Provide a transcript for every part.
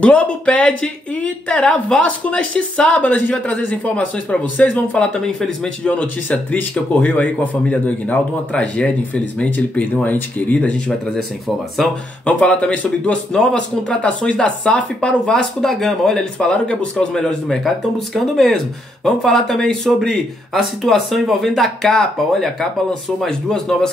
Globo pede e terá Vasco neste sábado. A gente vai trazer as informações para vocês. Vamos falar também, infelizmente, de uma notícia triste que ocorreu aí com a família do Aguinaldo. Uma tragédia, infelizmente. Ele perdeu uma ente querida. A gente vai trazer essa informação. Vamos falar também sobre duas novas contratações da SAF para o Vasco da Gama. Olha, eles falaram que é buscar os melhores do mercado. Estão buscando mesmo. Vamos falar também sobre a situação envolvendo a capa. Olha, a capa lançou mais duas novas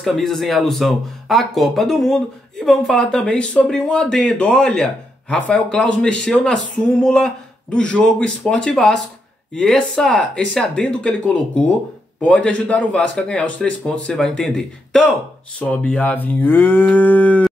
camisas em alusão à Copa do Mundo. E vamos falar também sobre um adendo. Olha. Rafael Claus mexeu na súmula do jogo Esporte Vasco. E essa, esse adendo que ele colocou pode ajudar o Vasco a ganhar os três pontos, você vai entender. Então, sobe a vinheta.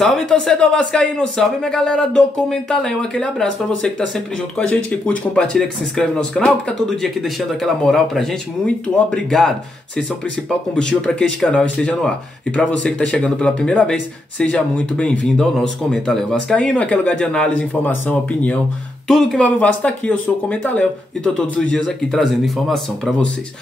Salve, torcedor vascaíno, salve minha galera do Comentalão, aquele abraço para você que tá sempre junto com a gente, que curte, compartilha, que se inscreve no nosso canal, que tá todo dia aqui deixando aquela moral pra gente, muito obrigado. Vocês são o principal combustível para que este canal esteja no ar. E para você que tá chegando pela primeira vez, seja muito bem-vindo ao nosso Comentalão Vascaíno, aquele lugar de análise, informação, opinião, tudo que envolve o Vasco está aqui, eu sou o Comentaléu e estou todos os dias aqui trazendo informação para vocês.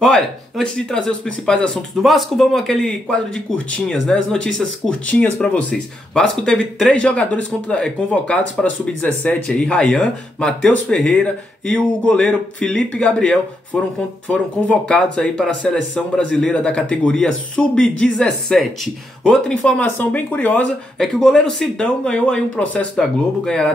Olha, antes de trazer os principais assuntos do Vasco, vamos aquele quadro de curtinhas, né? As notícias curtinhas para vocês. Vasco teve três jogadores eh, convocados para sub-17 aí, Rayan, Matheus Ferreira e o goleiro Felipe Gabriel foram, foram convocados aí para a seleção brasileira da categoria sub-17. Outra informação bem curiosa é que o goleiro Sidão ganhou aí um processo da Globo, ganhará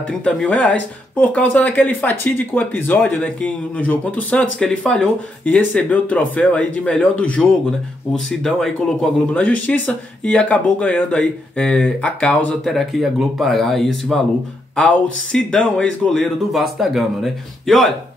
30 mil reais por causa daquele fatídico episódio, né, que no jogo contra o Santos, que ele falhou e recebeu o troféu aí de melhor do jogo, né? O Sidão aí colocou a Globo na justiça e acabou ganhando aí é, a causa, terá que a Globo pagar aí esse valor ao Sidão, ex-goleiro do Vasco da Gama, né? E olha,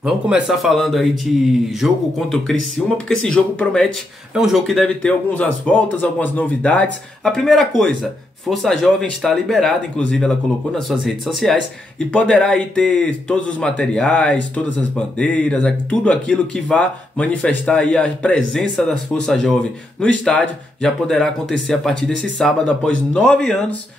Vamos começar falando aí de jogo contra o Criciúma, porque esse jogo promete. É um jogo que deve ter algumas voltas, algumas novidades. A primeira coisa, Força Jovem está liberada, inclusive ela colocou nas suas redes sociais, e poderá aí ter todos os materiais, todas as bandeiras, tudo aquilo que vá manifestar aí a presença das Força Jovem no estádio. Já poderá acontecer a partir desse sábado, após nove anos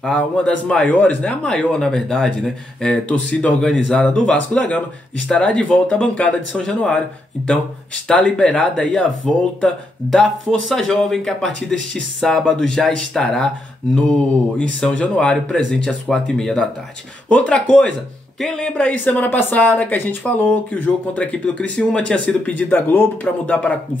a uma das maiores, né, a maior na verdade, né, é, torcida organizada do Vasco da Gama, estará de volta à bancada de São Januário. Então está liberada aí a volta da Força Jovem, que a partir deste sábado já estará no em São Januário, presente às quatro e meia da tarde. Outra coisa, quem lembra aí semana passada que a gente falou que o jogo contra a equipe do Criciúma tinha sido pedido da Globo para mudar para o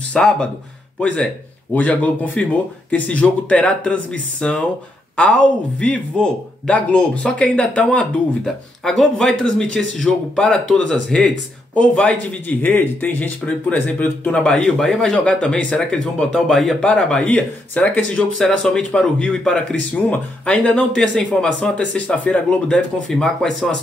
sábado? Pois é, hoje a Globo confirmou que esse jogo terá transmissão ao vivo da Globo. Só que ainda está uma dúvida. A Globo vai transmitir esse jogo para todas as redes ou vai dividir rede? Tem gente, por exemplo, eu estou na Bahia, o Bahia vai jogar também. Será que eles vão botar o Bahia para a Bahia? Será que esse jogo será somente para o Rio e para Criciúma? Ainda não tem essa informação. Até sexta-feira a Globo deve confirmar quais são as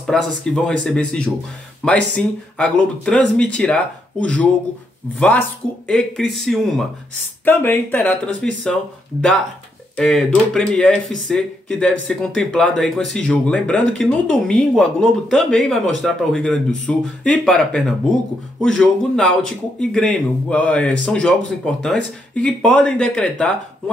praças que vão receber esse jogo. Mas sim, a Globo transmitirá o jogo Vasco e Criciúma. Também terá transmissão da é, do Premier FC que deve ser contemplado aí com esse jogo. Lembrando que no domingo a Globo também vai mostrar para o Rio Grande do Sul e para Pernambuco o jogo Náutico e Grêmio. É, são jogos importantes e que podem decretar um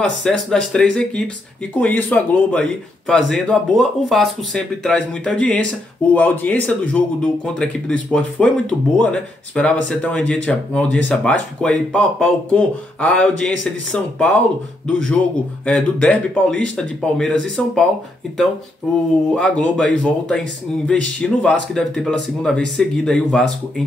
acesso das três equipes e com isso a Globo aí fazendo a boa. O Vasco sempre traz muita audiência. O, a audiência do jogo do, contra a equipe do esporte foi muito boa, né? Esperava ser até uma audiência, uma audiência baixa, ficou aí pau a pau com a audiência de São Paulo do jogo é, do Derby Paulista de Palmeiras e São Paulo. Então o, a Globo aí volta a investir no Vasco e deve ter pela segunda vez seguida aí o Vasco em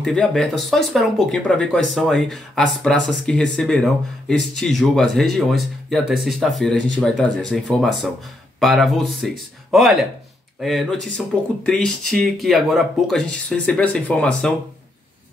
TV aberta. Só esperar um pouquinho para ver quais são aí as praças que receberão este jogo, as regiões, e até sexta-feira a gente vai trazer essa informação para vocês. Olha, é, notícia um pouco triste que agora há pouco a gente recebeu essa informação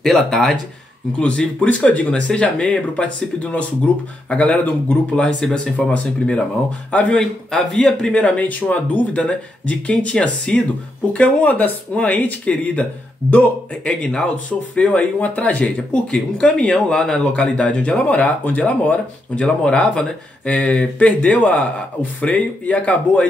pela tarde. Inclusive, por isso que eu digo, né? Seja membro, participe do nosso grupo. A galera do grupo lá recebeu essa informação em primeira mão. Havia, havia primeiramente uma dúvida, né? De quem tinha sido, porque uma das uma ente querida do Egnaldo sofreu aí uma tragédia. Por quê? Um caminhão lá na localidade onde ela mora, onde ela mora, onde ela morava, né, é, perdeu a, a, o freio e acabou aí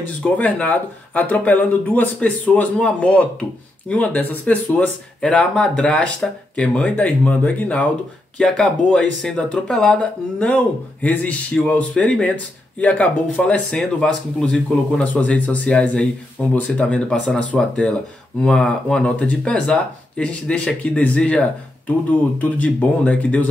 desgovernado, atropelando duas pessoas numa moto. E uma dessas pessoas era a madrasta, que é mãe da irmã do Egnaldo, que acabou aí sendo atropelada, não resistiu aos ferimentos e acabou falecendo. O Vasco, inclusive, colocou nas suas redes sociais aí, como você está vendo passar na sua tela, uma, uma nota de pesar. E a gente deixa aqui, deseja tudo, tudo de bom, né? Que Deus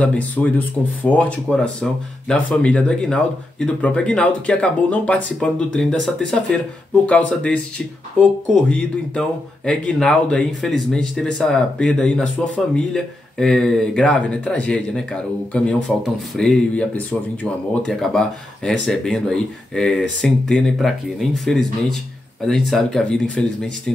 abençoe, Deus conforte o coração da família do Aguinaldo e do próprio Aguinaldo, que acabou não participando do treino dessa terça-feira por causa deste ocorrido. Então, Aguinaldo aí, infelizmente, teve essa perda aí na sua família. É, grave, né? Tragédia, né, cara? O caminhão faltar um freio e a pessoa vir de uma moto e acabar recebendo aí é, ter nem pra quê, né? Infelizmente, mas a gente sabe que a vida, infelizmente, tem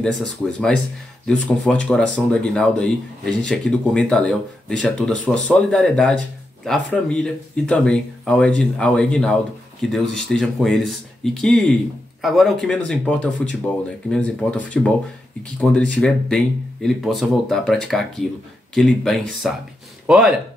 dessas coisas. Mas Deus conforte o coração do Aguinaldo aí. E a gente aqui do Comenta Léo deixa toda a sua solidariedade à família e também ao, Ed, ao Aguinaldo. Que Deus esteja com eles e que agora o que menos importa é o futebol, né? O que menos importa é o futebol e que quando ele estiver bem, ele possa voltar a praticar aquilo que ele bem sabe. Olha,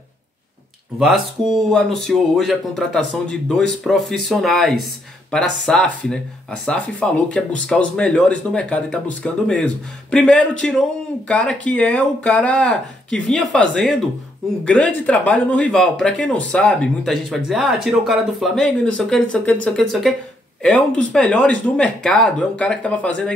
Vasco anunciou hoje a contratação de dois profissionais para a SAF, né? A SAF falou que ia buscar os melhores no mercado e está buscando mesmo. Primeiro tirou um cara que é o cara que vinha fazendo um grande trabalho no rival. Para quem não sabe, muita gente vai dizer: "Ah, tirou o cara do Flamengo e não sei o que, não sei o que, não sei o que, não sei o que" é um dos melhores do mercado. É um cara que estava fazendo a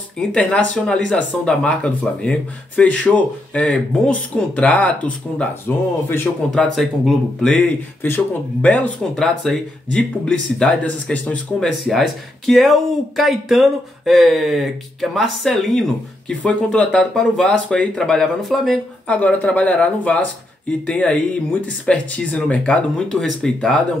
internacionalização da marca do Flamengo. Fechou é, bons contratos com Dazon, fechou contratos aí com o Globoplay, fechou com belos contratos aí de publicidade, dessas questões comerciais, que é o Caetano é, é Marcelino, que foi contratado para o Vasco aí, trabalhava no Flamengo, agora trabalhará no Vasco e tem aí muita expertise no mercado, muito respeitado. É um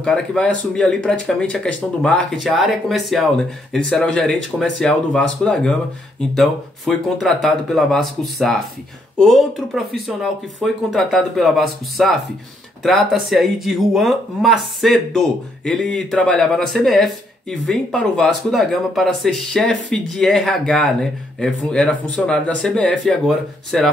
cara que vai assumir ali praticamente a questão do marketing, a área comercial, né? Ele será o gerente comercial do Vasco da Gama, então foi contratado pela Vasco SAF. Outro profissional que foi contratado pela Vasco SAF trata-se aí de Juan Macedo. Ele trabalhava na CBF e vem para o Vasco da Gama para ser chefe de RH, né? É era funcionário da CBF e agora será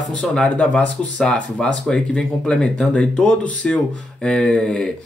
funcionário da Vasco SAF. O Vasco aí que vem complementando aí todo o seu é,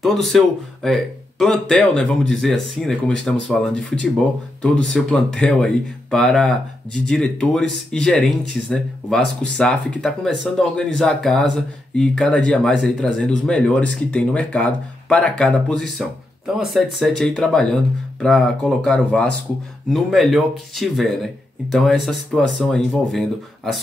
todo o seu é, plantel, né, vamos dizer assim, né, como estamos falando de futebol, todo o seu plantel aí para de diretores e gerentes, né, o Vasco SAF que está começando a organizar a casa e cada dia mais aí trazendo os melhores que tem no mercado para cada posição. Então a 77 aí trabalhando para colocar o Vasco no melhor que tiver, né? Então é essa situação aí envolvendo as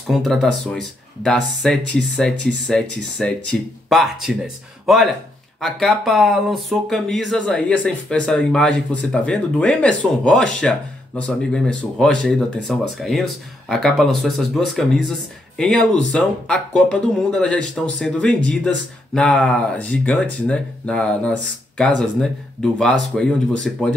contratações da 7777 Partners. Olha, a capa lançou camisas aí, essa, essa imagem que você está vendo do Emerson Rocha, nosso amigo Emerson Rocha aí do Atenção Vascaínos. A capa lançou essas duas camisas em alusão à Copa do Mundo. Elas já estão sendo vendidas na gigantes, né? Na, nas casas né, do Vasco aí, onde você pode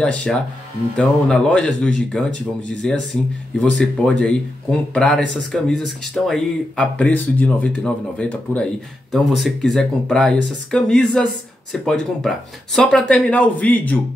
achar. Então, na lojas do gigante, vamos dizer assim, e você pode aí comprar essas camisas que estão aí a preço de R$ 99,90 por aí. Então, você que quiser comprar essas camisas, você pode comprar. Só para terminar o vídeo,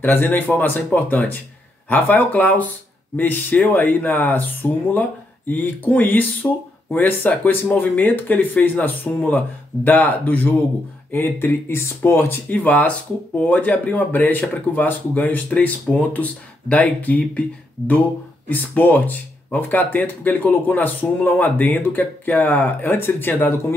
trazendo a informação importante. Rafael Klaus mexeu aí na súmula e com isso, com, essa, com esse movimento que ele fez na súmula da, do jogo entre esporte e Vasco pode abrir uma brecha para que o Vasco ganhe os três pontos da equipe do esporte. Vamos ficar atento porque ele colocou na súmula um adendo que, a, que a, antes ele tinha dado como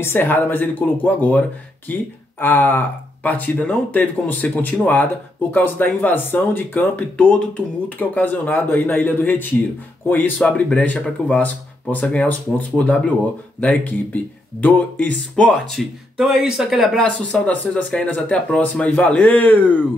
encerrada, mas ele colocou agora que a partida não teve como ser continuada por causa da invasão de campo e todo o tumulto que é ocasionado aí na Ilha do Retiro. Com isso, abre brecha para que o Vasco possa ganhar os pontos por WO da equipe do esporte. Então é isso, aquele abraço, saudações das caínas, até a próxima e valeu!